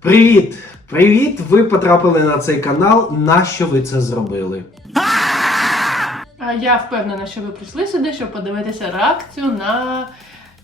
Привіт! Привіт! Ви потрапили на цей канал. Нащо ви це зробили? А я впевнена, що ви прийшли сюди, щоб подивитися реакцію на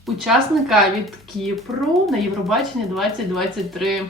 учасника від Кіпру на Євробаченні 2023.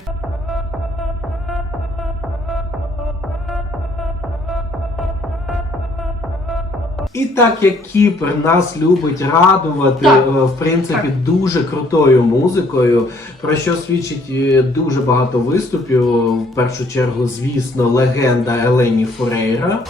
І так як Кіпр нас любить радувати, Так. е, в принципі, Так. дуже крутою музикою, про що свідчить е, дуже багато виступів. В першу чергу, звісно, легенда Елені Фурейра.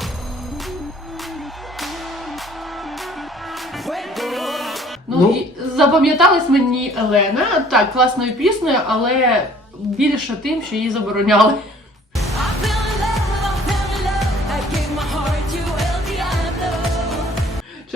Ну, Ну. і запам'яталась мені Елена так, класною піснею, але більше тим, що її забороняли.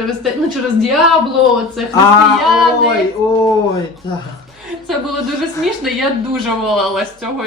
Через те, ну через Діабло, це А, християни. ой, ой, так. Це було дуже смішно. Я дуже волала з цього.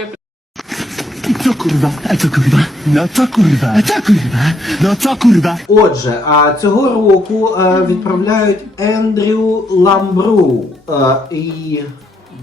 Co kurwa? A co kurwa? No co kurwa? A co kurwa? No co kurwa? Отже, а цього року е, відправляють Ендрю Ламбру е, і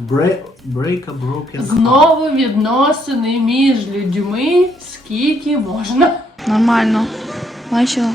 Бре... Break a Broken Heart. Знову відносини між людьми, скільки можна. Нормально. Бачила?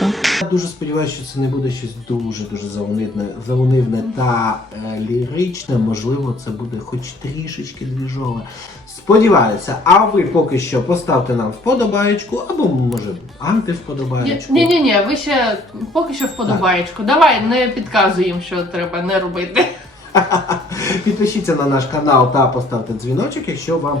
Я дуже сподіваюся, що це не буде щось дуже дуже заунивне, заунивне та е, ліричне. Можливо, це буде хоч трішечки двіжове. Сподіваюся, а ви поки що поставте нам вподобаєчку, або може антивподобаєчку. Ні, ні, ні, ви ще поки що вподобаєчку. Давай не підказуй їм, що треба не робити. Підпишіться на наш канал та поставте дзвіночок, якщо вам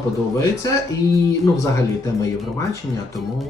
подобається. І ну, взагалі тема Євробачення, тому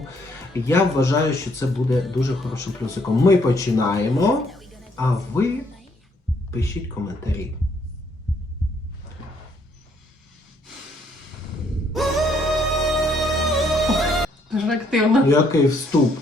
я вважаю, що це буде дуже хорошим плюсиком. Ми починаємо, а ви пишіть коментарі. Дуже активно. Який вступ?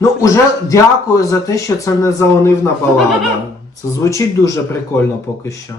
Ну, уже дякую за те, що це не заонивна балада. Це звучить дуже прикольно поки що.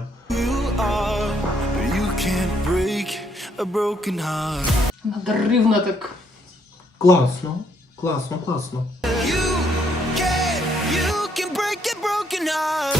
A broken heart. Надаривно так. Класно, класно, класно. You can, you can break a broken heart.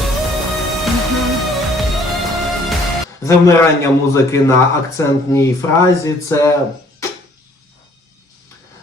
Завмирання музики на акцентній фразі це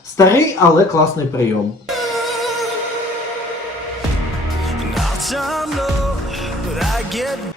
старий, але класний прийом.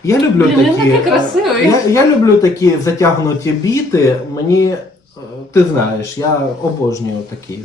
Я люблю Блін, він такі. такий красивий. Я, я люблю такі затягнуті біти. Мені е, ти знаєш, я обожнюю такі.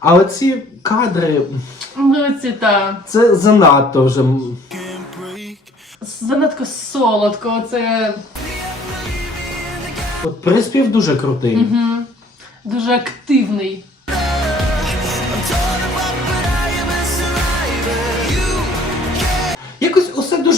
А оці кадри, Ну, ці та це занадто вже. м, занадто солодко. Це От приспів дуже крутий. дуже активний.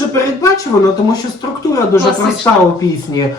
Дуже передбачувано, тому що структура дуже Класично. проста у пісні,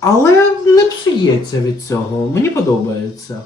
але не псується від цього. Мені подобається.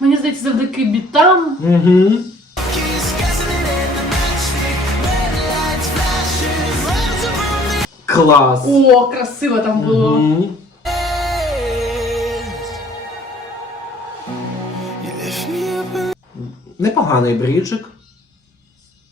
Мені здається, завдяки бітам Угу. Клас. О, красиво там було. And Непоганий бріджик.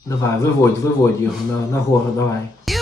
Давай, виводь, виводь його на, нагору, давай. you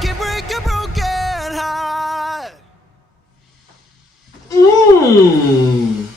Can break a broken heart. Ммм.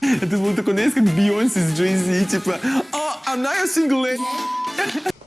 Это было такое, знаешь, как Бейонсе с Джей-Зи, типа, она я сингле.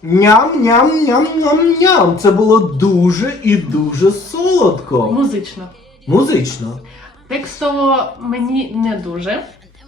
Ням-ням-ням-ням-ням. Це було дуже і дуже солодко. Музично. Музично. Текстово мені не дуже. М,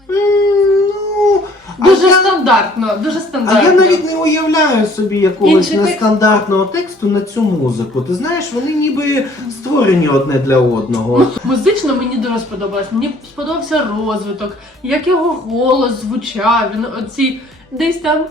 Ну, а Дуже я- стандартно, дуже А стандартно. я навіть не уявляю собі якогось Інший текст? нестандартного тексту на цю музику. Ти знаєш, вони ніби створені одне для одного. Музично мені дуже сподобалось. Мені сподобався розвиток, як його голос звучав. Він оці десь там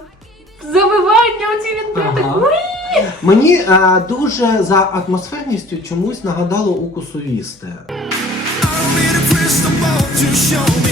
завивання, оці він прям так. Ага. Мені е, дуже за атмосферністю чомусь нагадало укусовісте. I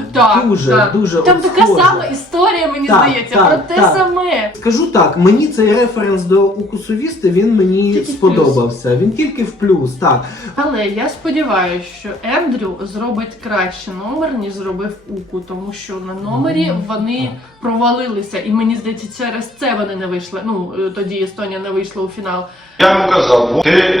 Так, дуже, так. дуже Там от така схоже. сама історія, мені Так, здається, так, про те так. саме. Скажу так, мені цей референс до укусовісти він мені Тільки в сподобався. Він тільки в плюс, так. Але я сподіваюся, що Ендрю зробить краще номер, ніж зробив Уку, тому що на номері вони провалилися, і мені здається, через це вони не вийшли. Ну е, тоді Естонія не вийшла у фінал. Я йому казав, ти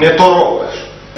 не то робиш.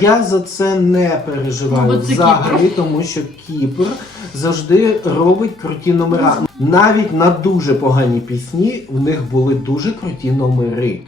Я за це не переживаю Ну, взагалі, Кіпр. тому що Кіпр завжди робить круті номера. Навіть на дуже погані пісні в них були дуже круті номери.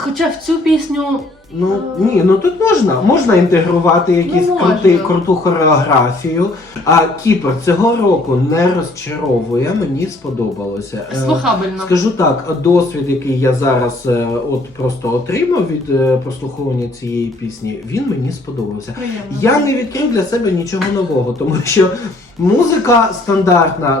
Хоча в цю пісню Ну ні, ну тут можна. Можна інтегрувати якісь Ну, крути, круту хореографію. А Кіпр цього року не розчаровує. Мені сподобалося. Е, слухабельно. Скажу так, досвід, який я зараз е, от просто отримав від е, прослуховування цієї пісні, він мені сподобався. Приємно. Я не відкрив для себе нічого нового, тому що музика стандартна,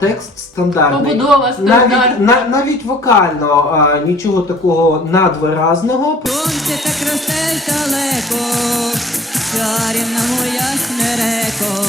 текст стандартний. Побудова стандартна. Навіть, на, навіть вокально а, нічого такого надвиразного. Сонце так росте далеко, чарівна моя смереко.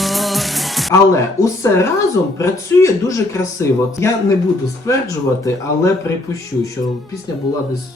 Але усе разом працює дуже красиво. Я не буду стверджувати, але припущу, що пісня була десь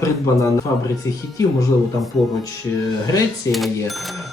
придбана на фабриці хітів, можливо, там поруч е, Греція є.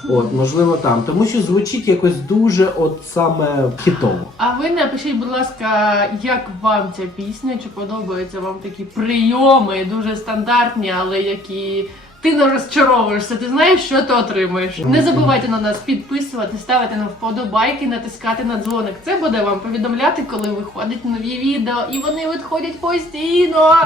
От, можливо, там. Тому що звучить якось дуже от саме хітово. А ви напишіть, будь ласка, як вам ця пісня? Чи подобаються вам такі прийоми, дуже стандартні, але які ти не розчаровуєшся, ти знаєш, що ти отримуєш. Не забувайте на нас підписувати, ставити нам вподобайки, натискати на дзвоник. Це буде вам повідомляти, коли виходять нові відео, і вони виходять постійно.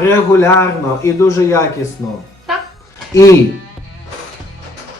Регулярно і дуже якісно. Так. І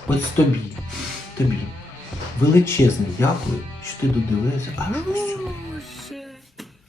ось тобі, тобі величезне дякую, що ти додивилася аж ось сюди.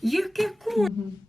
Яке ку... Мгм.